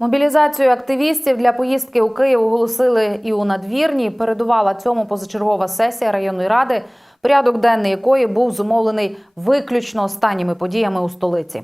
Мобілізацію активістів для поїздки у Київ оголосили і у надвірні. Передувала цьому позачергова сесія районної ради, порядок денний якої був зумовлений виключно останніми подіями у столиці.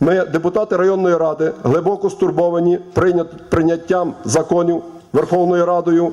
Ми, депутати районної ради, глибоко стурбовані прийнят- прийняттям законів Верховною Радою,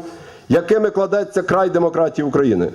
якими кладеться край демократії України.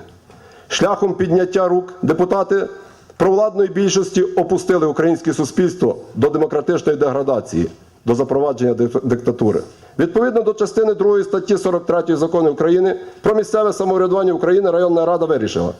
Шляхом підняття рук депутати провладної більшості опустили українське суспільство до демократичної деградації, до запровадження диктатури. Відповідно до частини 2 статті 43 закону України про місцеве самоврядування України районна рада вирішила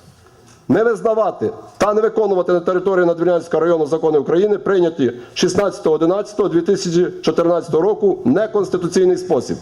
не визнавати та не виконувати на території Надвірнянського району закони України, прийняті 16.11.2014 року в неконституційний спосіб.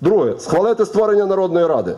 Друге. Схвалити створення Народної ради.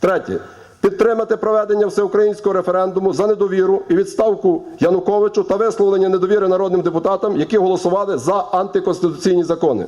Третє. Підтримати проведення всеукраїнського референдуму за недовіру і відставку Януковичу та висловлення недовіри народним депутатам, які голосували за антиконституційні закони.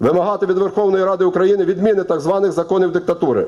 Вимагати від Верховної Ради України відміни так званих законів диктатури.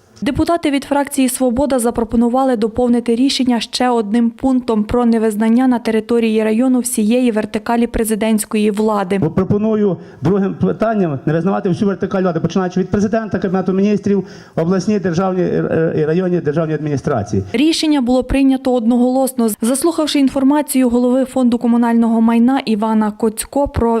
Депутати від фракції Свобода запропонували доповнити рішення ще одним пунктом про невизнання на території району всієї вертикалі президентської влади. Пропоную другим питанням не визнавати всю вертикаль влади, починаючи від президента, кабінету міністрів, обласні державні е, і районні державні адміністрації. Рішення було прийнято одноголосно. Заслухавши інформацію голови фонду комунального майна Івана Коцько про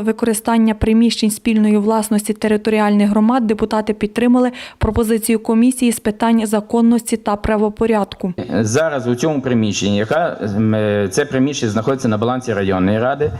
використання приміщень спільної власності територіальних громад, депутати підтримали пропозицію комісії з питань законності та правопорядку. Зараз у цьому приміщенні, яка е, це приміщення знаходиться на балансі районної ради,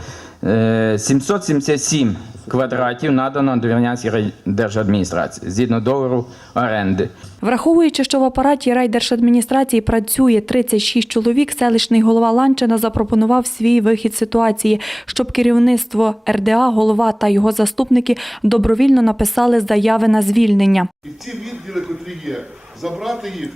е, 777 квадратів надано Довірнянській держадміністрації згідно договору оренди. Враховуючи, що в апараті райдержадміністрації працює 36 чоловік, селищний голова Ланчина запропонував свій вихід ситуації, щоб керівництво РДА, голова та його заступники добровільно написали заяви на звільнення. І ці відділи, котрі є, забрати їх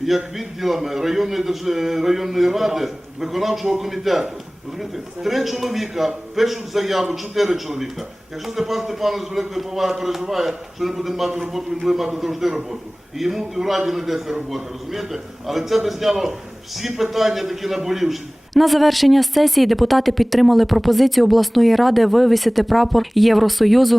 як відділами районної держ- районної ради виконавчого комітету. Розумієте? Три чоловіка пишуть заяву, чотири чоловіка. Якщо Степан Степанович з великої поваги переживає, що не буде мати роботу, він буде мати завжди роботу. І йому і в раді не йдеться робота, розумієте? Але це би зняло всі питання такі наболівші. На завершення сесії депутати підтримали пропозицію обласної ради вивісити прапор Євросоюзу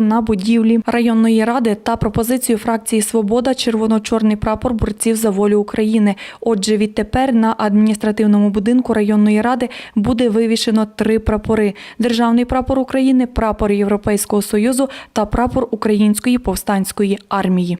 на будівлі районної ради та пропозицію фракції Свобода червоно-чорний прапор борців за волю України. Отже, відтепер на адміністративному будинку районної ради буде вивішено три прапори: державний прапор України, прапор Європейського союзу та прапор Української повстанської армії.